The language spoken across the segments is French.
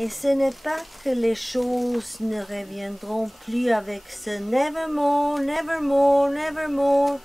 Et ce n'est pas que les choses ne reviendront plus avec ce nevermore, nevermore, nevermore,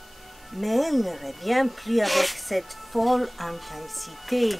mais elles ne reviennent plus avec cette folle intensité,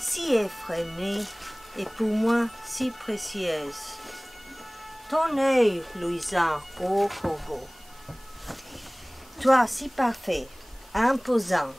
si effrénée et pour moi si précieuse. Ton œil, Louisa, ô corbeau, toi si parfait, imposant,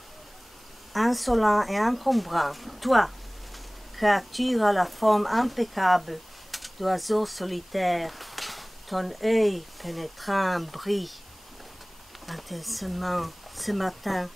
insolent et encombrant, toi, créature à la forme impeccable d'oiseau solitaire, ton œil pénétrant brille intensement ce matin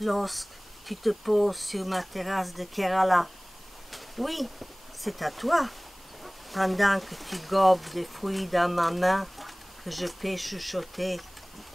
lorsque tu te poses sur ma terrasse de Kerala. Oui, c'est à toi, pendant que tu gobes des fruits dans ma main, que je peux chuchoter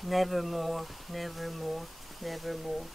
Nevermore, nevermore, nevermore.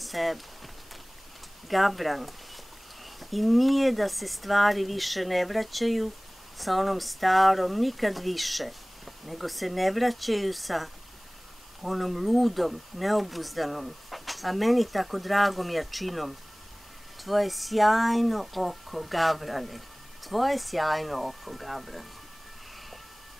Seb. Gabran. I nije da se stvari više ne vraćaju sa onom starom nikad više, nego se ne vraćaju sa onom ludom, neobuzdanom, a meni tako dragom jačinom. Tvoje sjajno oko, Gavrane, tvoje sjajno oko, Gavrane.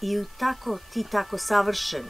I tako, ti tako savršen,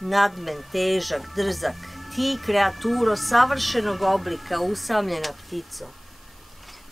nadmen, težak, drzak, ti kreaturo savršenog oblika, usamljena ptico.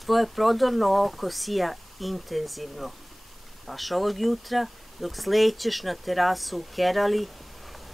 Tvoje prodorno oko sija intenzivno. Baš ovog jutra, dok slećeš na terasu u Kerali,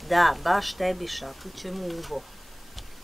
da, baš tebi šapućem uvo.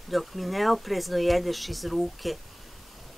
Dok mi neoprezno jedeš iz ruke,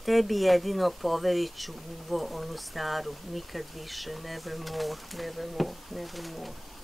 tebi jedino poverit ću uvo onu staru, nikad više, nevermore, nevermore, nevermore.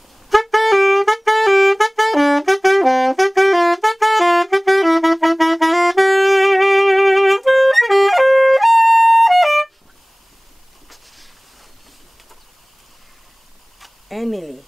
Emily,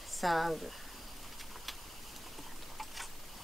Sandre.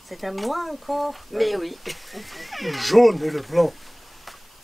C'est à moi encore? Mais oui. Le jaune et le blanc.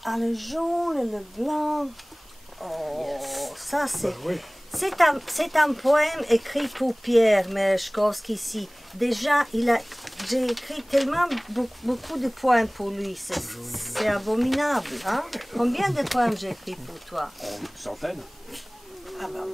Ah, le jaune et le blanc. Oh, ça c'est... Bah oui. C'est un, c'est un poème écrit pour Pierre Merechkowski ici. Déjà, il a, j'ai écrit tellement beaucoup, beaucoup de poèmes pour lui. C'est, c'est abominable. Hein? Combien de poèmes j'ai écrit pour toi? Une centaine, ah ben,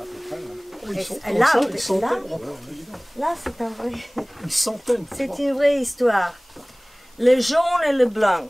à peu près. hein. Cent- là, ça, là, une centaine. là. oh, évidemment. Là, c'est un vrai... Une centaine. C'est une vraie histoire. Le jaune et le blanc,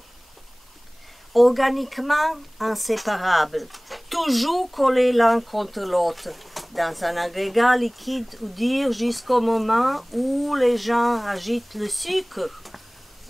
organiquement inséparables, toujours collés l'un contre l'autre, dans un agrégat liquide ou dur jusqu'au moment où les gens agitent le sucre,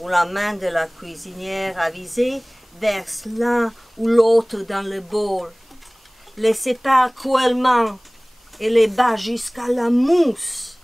où la main de la cuisinière avisée verse l'un ou l'autre dans le bol, les sépare cruellement et les bat jusqu'à la mousse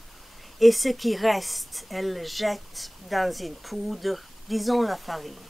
et ce qui reste, elle le jette dans une poudre, disons la farine.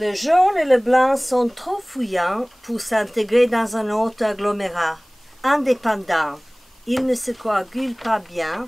Le jaune et le blanc sont trop fouillants pour s'intégrer dans un autre agglomérat. Indépendants, ils ne se coagulent pas bien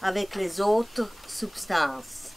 avec les autres substances.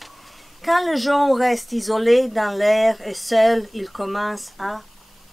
Quand le jaune reste isolé dans l'air et seul, il commence à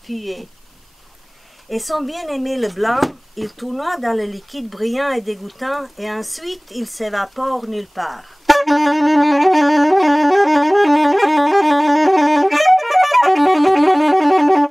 puer. Et son bien-aimé le blanc, il tournoie dans le liquide brillant et dégoûtant, et ensuite il s'évapore nulle part.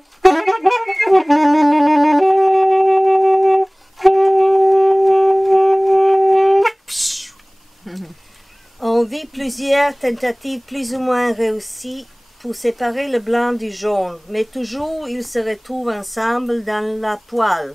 On vit plusieurs tentatives plus ou moins réussies pour séparer le blanc du jaune, mais toujours ils se retrouvent ensemble dans la poêle,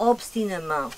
obstinément.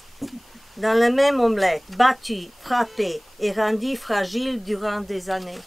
Dans la même omelette, battus, frappés et rendus fragiles durant des années.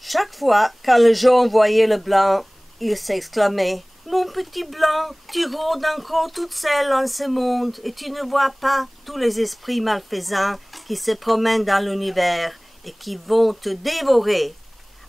Chaque fois quand le jaune voyait le blanc, il s'exclamait petit blanc, tu rôdes encore toute seule en ce monde et tu ne vois pas tous les esprits malfaisants qui se promènent dans l'univers et qui vont te dévorer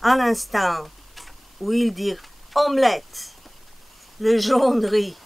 à l'instant où ils dirent omelette. Le jaune rit,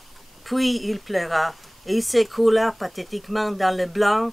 puis il pleura et il s'écroula pathétiquement dans le blanc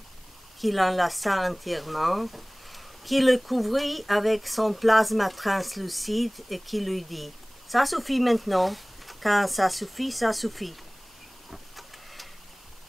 qui l'enlaça entièrement, qui le couvrit avec son plasma translucide et qui lui dit Ça suffit maintenant, quand ça suffit, ça suffit.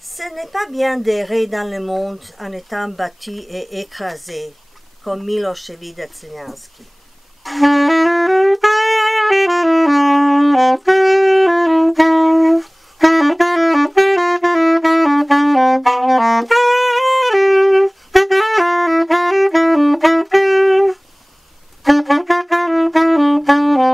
Ce n'est pas bien d'errer dans le monde en étant battu et écrasé, comme Zelensky.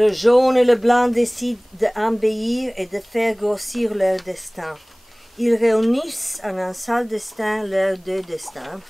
Le jaune et le blanc décident d'embellir et de faire grossir leur destin. Ils réunissent en un seul destin leurs deux destins.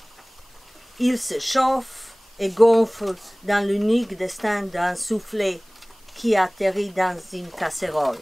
Ils se chauffent et gonflent dans l'unique destin d'un soufflet qui atterrit dans une casserole.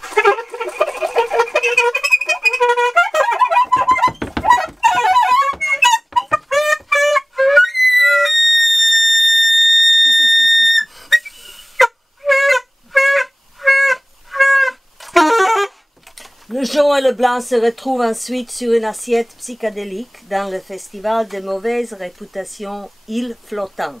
Le et blanc se retrouvent ensuite sur une assiette psychédélique dans le festival de mauvaise réputation Île Flottante,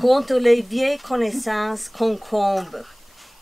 contre les vieilles connaissances concombres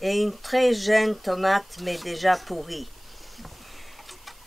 et une très jeune tomate mais déjà pourrie.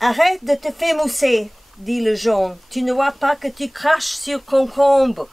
Arrête de te faire mousser, dit le jaune. Tu ne vois pas que tu craches sur concombre.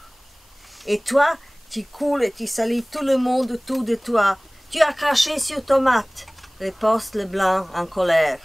Et toi, tu coules et tu salis tout le monde autour de toi. Tu as craché sur tomate riposte le blanc en colère.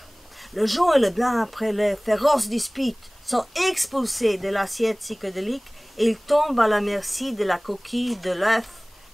Le jaune et le blanc, après leur féroce dispute, sont expulsés de l'assiette psychédélique et ils tombent à la merci de la coquille de l'œuf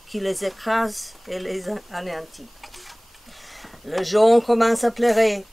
qui les écrase et les anéantit. Le jaune commence à pleurer.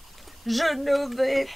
Je ne vais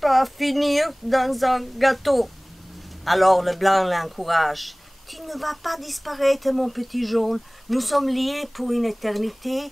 pas finir dans un gâteau. Alors le blanc l'encourage. Tu ne vas pas disparaître, mon petit jaune. Nous sommes liés pour une éternité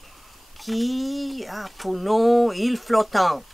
qui a pour nom île flottante,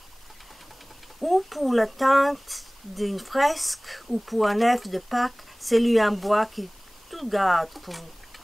ou pour la teinte d'une fresque, ou pour un œuf de Pâques, celui en bois qui tout garde pour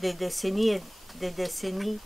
des décennies et des décennies.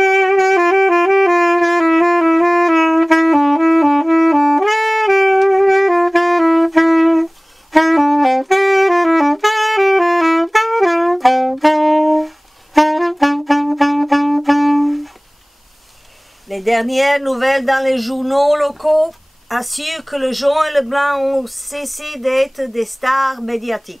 Dernières nouvelles dans les journaux locaux assurent que le jaune et le blanc ont cessé d'être des stars médiatiques.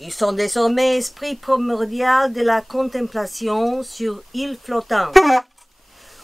Ils sont désormais esprit primordial de la contemplation sur îles flottantes,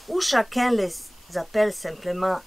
où chacun les appelle simplement.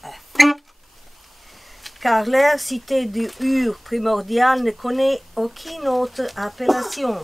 Car leur cité du Ur primordial ne connaît aucune autre appellation.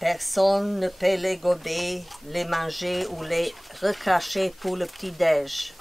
Personne ne peut les gober, les manger ou les recracher pour le petit-déj.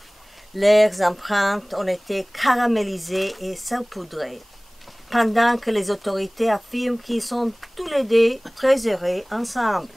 Leurs empreintes ont été caramélisées et saupoudrées, pendant que les autorités affirment qu'ils sont tous les deux très heureux ensemble.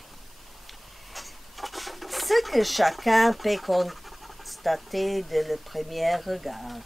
Ce que chacun peut constater de le premier regard.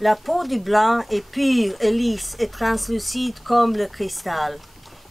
La peau du blanc est pure et lisse et translucide comme le cristal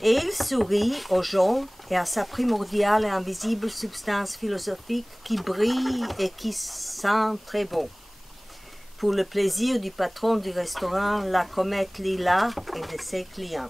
et il sourit au jaune et à sa primordiale et invisible substance philosophique qui brille et qui sent très bon. Pour le plaisir du patron du restaurant La Comète Lila et de ses clients.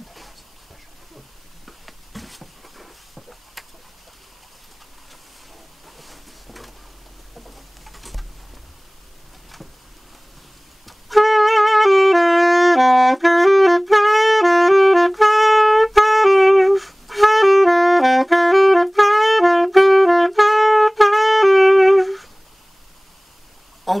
En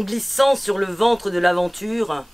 glissant. Sur le ventre de l'aventure,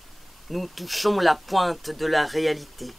nous touchons la pointe de la réalité.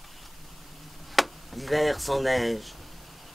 L'hiver sans neige,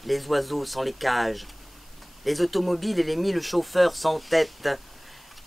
les oiseaux sans les cages, Les automobiles et les mille chauffeurs s'entêtent.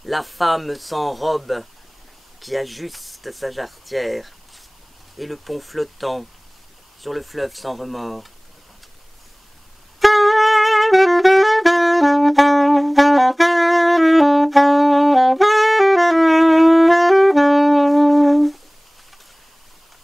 La femme sans robe qui ajuste sa jarretière. Et le pont flottant sur le fleuve sans remords.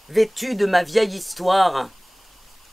Vêtue de ma vieille histoire,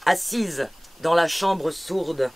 assise dans la chambre sourde,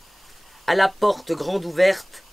à la porte grande ouverte,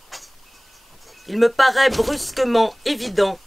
il me paraît brusquement évident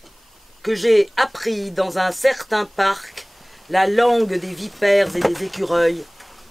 que j'ai appris dans un certain parc la langue des vipères et des écureuils,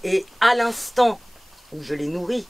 et à l'instant où je les nourris,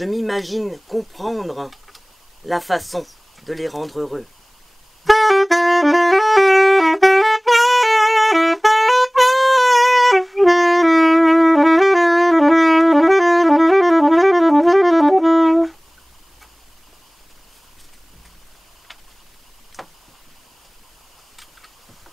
je m'imagine comprendre la façon de les rendre heureux.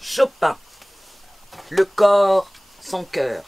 Chopin, le corps sans cœur.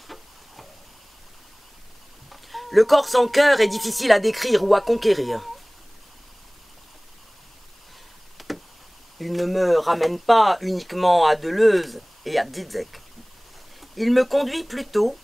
Corps sans cœur est difficile à décrire ou à conquérir. Il ne me ramène pas uniquement à Deleuze et à Ditzek. Il me conduit plutôt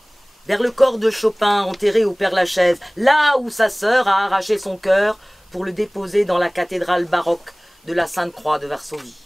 vers le corps de Chopin enterré au Père-Lachaise, là où sa sœur a arraché son cœur pour le déposer dans la cathédrale baroque de la Sainte-Croix de Varsovie.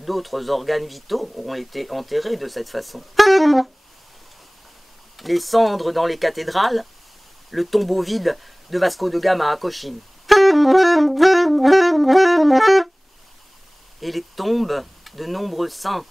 D'autres organes vitaux ont été enterrés de cette façon. Les cendres dans les cathédrales, le tombeau vide de Vasco de Gama à Cochin. Et les tombes de nombreux saints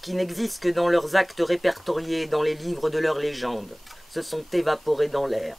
qui n'existent que dans leurs actes répertoriés dans les livres de leurs légendes se sont évaporés dans l'air.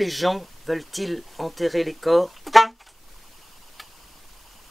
Les gens veulent-ils enterrer les corps?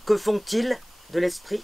Que font-ils de l'esprit?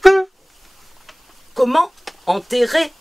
Comment enterrer